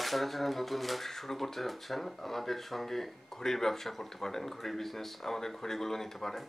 আপনারা যারা নতুন ব্যবসা শুরু করতে যাচ্ছেন, আমাদের সঙ্গে ঘড়ির ব্যবসা করতে পারেন, ঘড়ির বিজনেস আমাদের ঘড়িগুলো নিতে পারেন।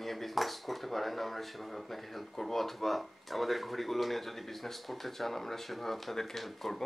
নিয়ে বিজনেস করতে পারেন, আমরা সেভাবে আপনাকে হেল্প করব, অথবা আমাদের ঘড়িগুলো নিয়ে যদি বিজনেস করতে চান, আমরা সেভাবে আপনাদেরকে হেল্প করব।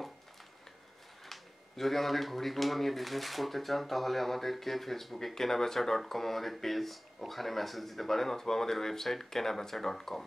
যদি আমাদের ঘড়িগুলো নিয়ে বিজনেস করতে চান, তাহলে আমাদেরকে ফেসবুকে কেনাবেচা ডট কম আমাদের পেজ ওখানে মেসেজ দিতে পারেন, অথবা আমাদের ওয়েবসাইট কেনাবেচা ডট কম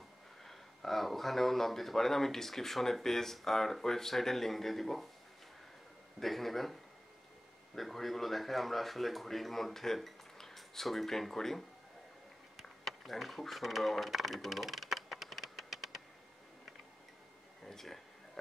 ওখানেও নাম দিতে পারেন, আমি ডিসক্রিপশনে পেজ আর ওয়েবসাইটের লিঙ্ক দিয়ে দিব। দেখে নেবেন। ঘড়িগুলো দেখায়, আমরা আসলে ঘড়ির মধ্যে ছবি প্রিন্ট করি। দেখেন খুব সুন্দর আমার ঘড়িগুলো। এই যে,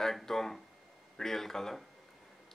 একদম রিয়েল কালার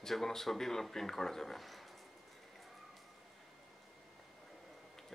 যে কোনো ছবি এগুলো প্রিন্ট করা যাবে।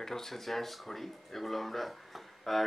এটা হচ্ছে জেন্টস ঘড়ি। এগুলো আমরা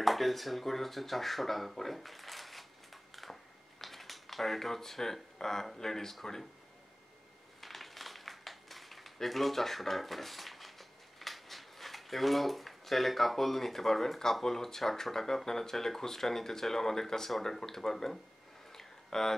রিটেল সেল করি হচ্ছে চারশো টাকা করে। আর এটা হচ্ছে লেডিস ঘড়ি। এগুলো চারশো টাকা করে। এগুলো চাইলে কাপল নিতে পারবেন। কাপল হচ্ছে আটশো টাকা। আপনারা চাইলে খুচরা নিতে চাইলে আমাদের কাছে অর্ডার করতে পারবেন।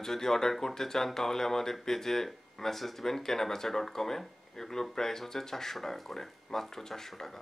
যদি অর্ডার করতে চান তাহলে আমাদের পেজে মেসেজ দিবেন, কেনাবেচা ডট কমে এগুলোর প্রাইস হচ্ছে চারশো টাকা করে, মাত্র চারশো টাকা।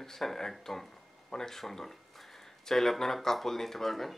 দেখছেন? একদম, অনেক সুন্দর। চাইলে আপনারা কাপল নিতে পারবেন।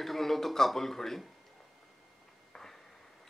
এটা মূলত কাপল ঘড়ি।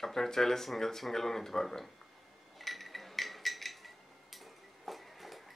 আপনারা চাইলে সিঙ্গেল সিঙ্গেলও নিতে পারবেন।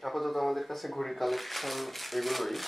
আপাতত আমাদের কাছে ঘড়ির কালেকশন এগুলোই।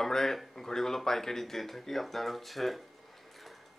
আমরা ঘড়িগুলো পাইকারি দিয়ে থাকি। আপনারা হচ্ছে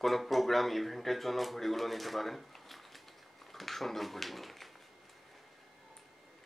কোনো প্রোগ্রাম ইভেন্টের জন্য ঘড়িগুলো নিতে পারেন। খুব সুন্দর ঘড়িগুলো।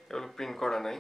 এগুলো প্রিন্ট করা নাই।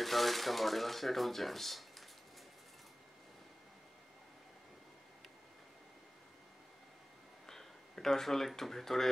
এটাও একটা মডেল আছে, এটাও জেন্টস এটা আসলে একটু ভেতরে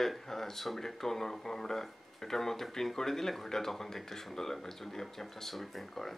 ছবিটা একটু অন্যরকম। আমরা এটার মধ্যে প্রিন্ট করে দিলে ঘড়িটা তখন দেখতে সুন্দর লাগবে, যদি আপনি আপনার ছবি প্রিন্ট করেন।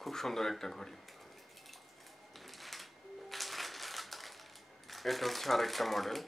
খুব সুন্দর একটা ঘড়ি। এটা হচ্ছে আরেকটা মডেল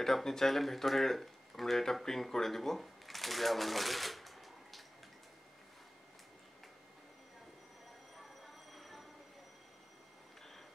এটা আপনি চাইলে ভেতরে আমরা এটা প্রিন্ট করে দিব যে এমন হবে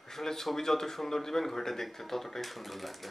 আসলে ছবি যত সুন্দর দিবেন, ঘড়িটা দেখতে ততটাই সুন্দর লাগবে।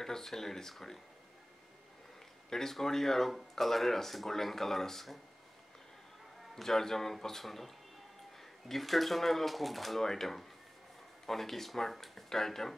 এটা হচ্ছে লেডিস ঘড়ি। লেডিস ঘড়ি আরও কালারের আছে গোল্ডেন কালার আছে। যার যেমন পছন্দ। গিফটের জন্য এগুলো খুব ভালো আইটেম অনেক স্মার্ট একটা আইটেম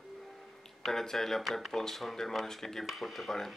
আপনারা চাইলে আপনার পছন্দের মানুষকে গিফট করতে পারেন।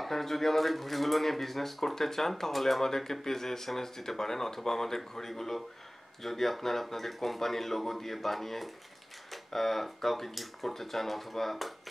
আপনারা যদি আমাদের ঘড়িগুলো নিয়ে বিজনেস করতে চান, তাহলে আমাদেরকে পেজে এস এম এস দিতে পারেন, অথবা আমাদের ঘড়িগুলো যদি আপনারা আপনাদের কোম্পানির লোগো দিয়ে বানিয়ে কাউকে গিফট করতে চান অথবা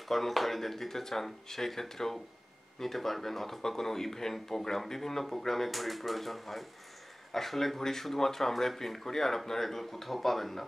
কর্মচারীদের দিতে চান, সেই ক্ষেত্রেও নিতে পারবেন, অথবা কোনো ইভেন্ট প্রোগ্রাম বিভিন্ন প্রোগ্রামে ঘড়ির প্রয়োজন হয়। আসলে ঘড়ি শুধুমাত্র আমরাই প্রিন্ট করি, আর আপনারা এগুলো কোথাও পাবেন না।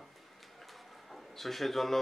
সো সেজন্য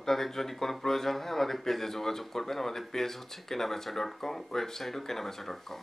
আপনাদের যদি কোনো প্রয়োজন হয় আমাদের পেজে যোগাযোগ করবেন। আমাদের পেজ হচ্ছে কেনাবেচা ডট কম ওয়েবসাইটও কেনাবেচা ডট কম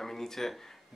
আমি নিচে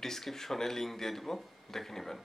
ডিসক্রিপশনে লিঙ্ক দিয়ে দিব, দেখে নেবেন।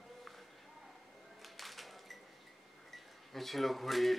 ছিল ঘড়ির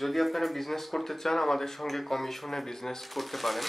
যদি আপনারা বিজনেস করতে চান, আমাদের সঙ্গে কমিশনে বিজনেস করতে পারেন।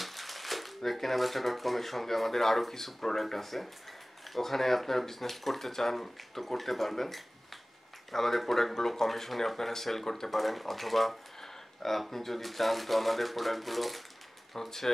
কেনাবেচা ডট কমের সঙ্গে আমাদের আরও কিছু প্রোডাক্ট আছে। ওখানে আপনারা বিজনেস করতে চান, তো করতে পারবেন। আমাদের প্রোডাক্টগুলো কমিশনে আপনারা সেল করতে পারেন, অথবা আপনি যদি চান তো আমাদের প্রোডাক্টগুলো হচ্ছে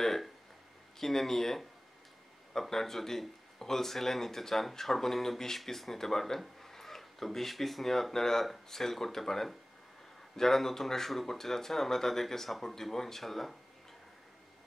কিনে নিয়ে আপনার যদি হোলসেলে নিতে চান, সর্বনিম্ন বিশ পিস নিতে পারবেন। তো বিশ পিস নিয়ে আপনারা সেল করতে পারেন। যারা নতুনরা শুরু করতে যাচ্ছেন, আমরা তাদেরকে সাপোর্ট দিব, ইনশাল্লাহ।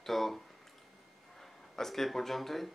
তো আজকে এই পর্যন্তই।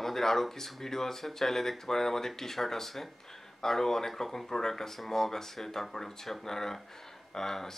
আমাদের আরও কিছু ভিডিও আছে, চাইলে দেখতে পারেন আমাদের টি শার্ট আছে। আরও অনেক রকম প্রোডাক্ট আছে, মগ আছে, তারপরে হচ্ছে আপনার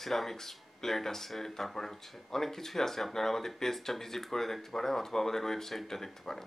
সিরামিক্স প্লেট আছে, তারপরে হচ্ছে অনেক কিছুই আছে। আপনারা আমাদের পেজটা ভিজিট করে দেখতে পারেন অথবা আমাদের ওয়েবসাইটটা দেখতে পারেন।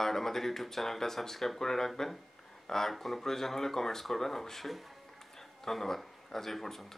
আর আমাদের ইউটিউব চ্যানেলটা সাবস্ক্রাইব করে রাখবেন। আর কোনো প্রয়োজন হলে কমেন্টস করবেন অবশ্যই। ধন্যবাদ। আজ এই পর্যন্ত